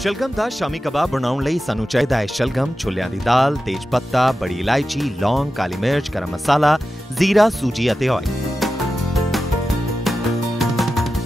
ਸ਼ਲਗਮ ਦਾ ਸ਼ਾਮੀ ਕਬਾਬ ਬਣਾਉਣ ਲਈ ਸਾਨੂੰ ਚਾਹੀਦਾ ਹੈ ਸ਼ਲਗਮ, ਛੋਲਿਆਂ ਦੀ ਦਾਲ, ਤੇਜ ਪੱਤਾ, ਬੜੀ ਇਲਾਇਚੀ, ਲੌਂਗ, ਕਾਲੀ ਮਿਰਚ, ਗਰਮ ਮਸਾਲਾ, ਜ਼ੀਰਾ, ਸੂਜੀ ਅਤੇ ਆਇਲ।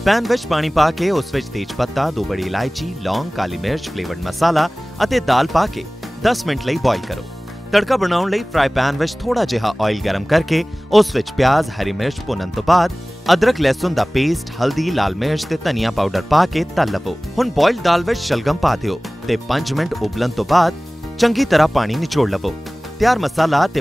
ਪੈਨ ਵਿੱਚ ਪਾਣੀ ਪਾ ਕੇ ਉਸ ਵਿੱਚ ਤੇਜ ਪੱਤਾ, ਦੋ ਬੜੀ ਇਲਾਇਚੀ, ਲੌਂਗ, ਕਾਲੀ ਮਿਰਚ, ਫਲੇਵਰਡ ਮਸਾਲਾ ਅਤੇ ਦਾਲ ਪਾ ਕੇ 10 ਮਿੰਟ ਲਈ ਬੋਇਲ ਕਰੋ। ਤੜਕਾ ਬਣਾਉਣ ਲਈ ਫਰਾਈ ਪੈਨ ਵਿੱਚ ਥੋੜਾ ਜਿਹਾ ਆਇਲ ਗਰਮ ਕਰਕੇ ਉਸ ਵਿੱਚ ਪਿਆਜ਼, ਹਰੀ ਮਿਰਚ ਭੁੰਨਣ ਤੋਂ ਬਾਅਦ ਅਦਰਕ ਲਹਿਸਨ ਦਾ ਪੇਸਟ, ਹਲਦੀ, ਲਾਲ ਮਿਰਚ ਤੇ ਧਨੀਆ ਪਾਊਡਰ ਪਾ ਕੇ ਤਲ ਲਵੋ। ਹੁਣ ਬੋਇਲਡ ਦਾਲ ਵਿੱਚ ਸ਼ਲਗਮ ਪਾ ਦਿਓ ਤੇ 5 ਮਿੰਟ ਉਬਲਣ ਤੋਂ ਬਾਅਦ ਚੰਗੀ ਤਰ੍ਹਾਂ ਪਾਣੀ ਨਿਚੋੜ ਲਵੋ। ਤਿਆਰ ਮਸਾਲਾ ਤੇ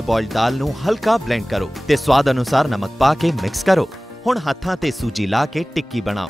ਬੋਇਲਡ ਦਾਲ ਨੂੰ ਹਲਕਾ ਬਲੈਂਡ ਕਰੋ ਤੇ ਸਵਾਦ ਅਨੁਸਾਰ ਨਮਕ ਪਾ ਕੇ ਮਿਕਸ ਕਰੋ। ਹੁਣ ਹੱਥਾਂ ਤੇ ਸੂਜੀ ਲਾ ਕੇ ਟਿੱਕੀ ਬਣਾਓ।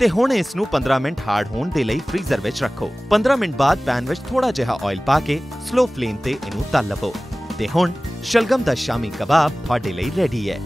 ਤੇ ਹੁਣ ਇਸ ਨੂੰ 15 ਮਿੰਟ ਹਾਰਡ ਹੋਣ ਦੇ ਲਈ ਫ੍ਰੀਜ਼ਰ ਵਿੱਚ ਰੱਖੋ 15 ਮਿੰਟ ਬਾਅਦ ਪੈਨ ਵਿੱਚ ਥੋੜਾ ਜਿਹਾ ਆਇਲ ਪਾ ਕੇ ਸਲੋ ਫਲੇਮ ਤੇ ਇਹਨੂੰ ਤਲ ਲਵੋ ਤੇ ਹੁਣ ਸ਼ਲਗਮ ਦਾ ਸ਼ਾਮੀ ਕਬਾਬ ਤੁਹਾਡੇ ਲਈ ਰੈਡੀ ਹੈ